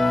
Ένα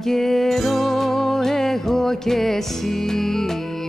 καιρό εγώ και εσύ.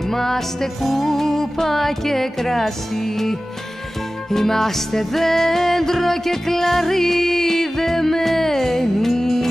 Είμαστε κούπα και κρασί Είμαστε δέντρο και κλαρί δεμένοι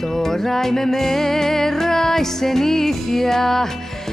Τώρα είμαι μέρα η σενήθεια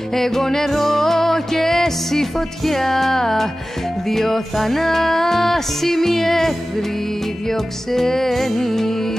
Εγώ νερό και εσύ φωτιά. Δυο θανάσιμοι εχθροί, δυο ξένοι.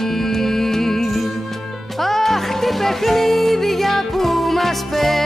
Αχ, τι παιχνίδια που μας παίζουν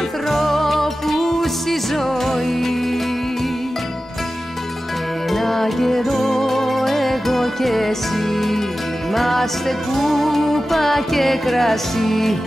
ανθρώπους η ζωή. Ένα καιρό εγώ και εσύ Είμαστε κούπα και κρασί.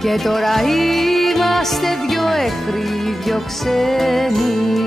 Και τώρα είμαστε δυο εχθροί, δυο ξένοι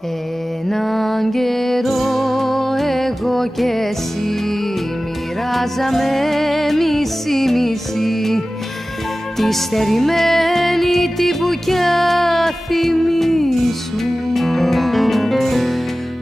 Έναν καιρό εγώ και εσύ μοιράζαμε μισή-μισή τη στερημένη την πουκιά θυμίσου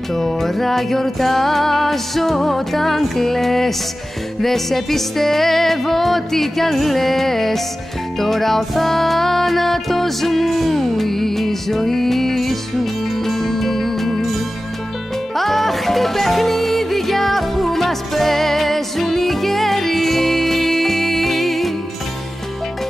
Τώρα γιορτάζω όταν κλαις. Δε σε πιστεύω τι κι αν λες. Τώρα ο θάνατος μου η ζωή σου. Αχ, τι παιχνίδια που μας παίζουν οι καιροί.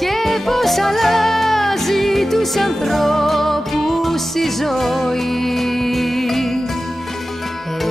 Και πώς αλλάζει τους ανθρώπους η ζωή.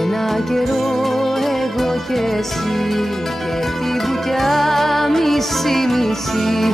Ένα καιρό εγώ και εσύ και τη βουκιά μισή-μισή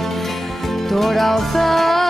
τώρα ο θάνατος